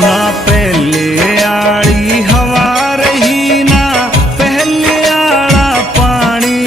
ना पहले आड़ी हवा रही, ना पहले आड़ा पानी।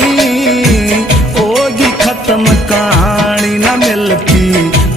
होगी खत्म कहानी ना मिलती,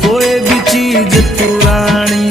कोई भी चीज़ पुरानी।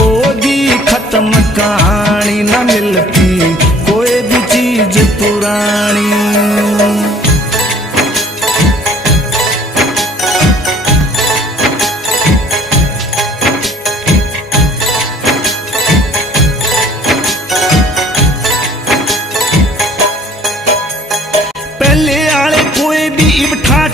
होगी खत्म कहानी ना मिलती, कोई भी चीज़ पुरानी।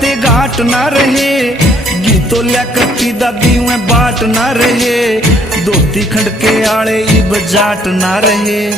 ਤੇ ਘਾਟ ਨਾ ਰਹੇ। ਗੀਤੋ ਲੈ ਕੱਤੀ ਦਾ ਦੀਵੇਂ ਬਾਟ ਨਾ ਰਹੇ। ਦੋਤੀ ਖੜਕੇ ਵਾਲੇ ਹੀ ਬਜਾਟ ਨਾ ਰਹੇ।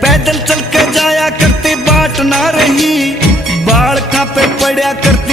ਪੈਦਲ ਚਲ